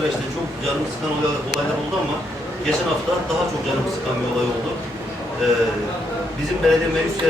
süreçte çok canımı sıkan olay- olaylar oldu ama geçen hafta daha çok canımı sıkan bir olay oldu. Ee, bizim belediye meclis e,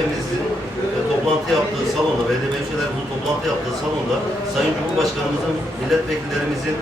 toplantı yaptığı salonda, belediye meclis toplantı yaptığı salonda Sayın Cumhurbaşkanımızın, milletvekillerimizin,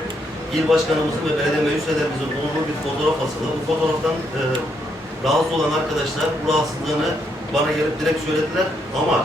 il başkanımızın ve belediye meclis üyelerimizin bulunduğu bir fotoğraf asılı. Bu fotoğraftan e, rahatsız olan arkadaşlar bu rahatsızlığını bana gelip direkt söylediler ama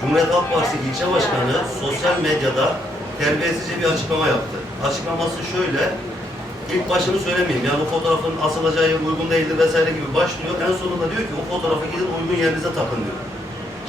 Cumhuriyet Halk Partisi ilçe başkanı sosyal medyada terbiyesizce bir açıklama yaptı. Açıklaması şöyle, ilk başını söylemeyeyim. Yani bu fotoğrafın asılacağı yer uygun değildir vesaire gibi başlıyor. En sonunda diyor ki o fotoğrafı gidin uygun yerinize takın diyor.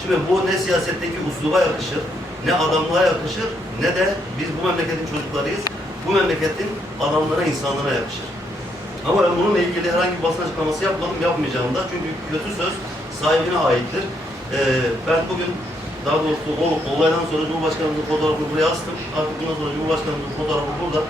Şimdi bu ne siyasetteki usluba yakışır, ne adamlığa yakışır, ne de biz bu memleketin çocuklarıyız. Bu memleketin adamlara, insanlara yakışır. Ama ben bununla ilgili herhangi bir basın açıklaması yapmadım, yapmayacağım da. Çünkü kötü söz sahibine aittir. Ee, ben bugün daha doğrusu o olaydan sonra Cumhurbaşkanımızın fotoğrafını buraya astım. Artık bundan sonra Cumhurbaşkanımızın fotoğrafı burada.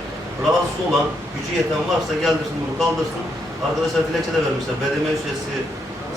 Rahatsız olan, gücü yeten varsa geldirsin bunu kaldırsın. Arkadaşlar dilekçe de vermişler. BDM üyesi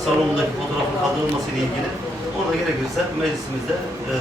salonundaki fotoğrafın kaldırılmasıyla ilgili. Ona da gerekirse meclisimizde e,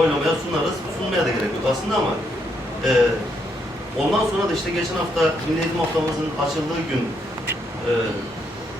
oylamaya sunarız. Sunmaya da gerek yok aslında ama e, Ondan sonra da işte geçen hafta Milli Eğitim Haftamızın açıldığı gün e,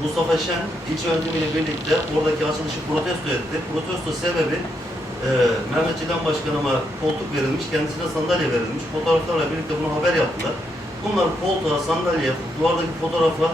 Mustafa Şen ilçe yönetimiyle birlikte oradaki açılışı protesto etti. Protesto sebebi e, Mehmet Cilan Başkanıma koltuk verilmiş, kendisine sandalye verilmiş. Fotoğraflarla birlikte bunu haber yaptılar. Bunlar koltuğa, sandalyeye, duvardaki fotoğrafa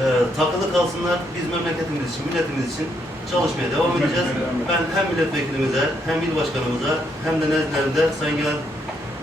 e, takılı kalsınlar. Biz memleketimiz için, milletimiz için çalışmaya devam edeceğiz. Ben hem milletvekilimize, hem il başkanımıza, hem de nezdlerinde Sayın Genel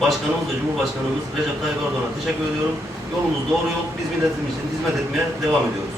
Başkanımız ve Cumhurbaşkanımız Recep Tayyip Erdoğan'a teşekkür ediyorum. Yolumuz doğru yol. Biz milletimiz için hizmet etmeye devam ediyoruz.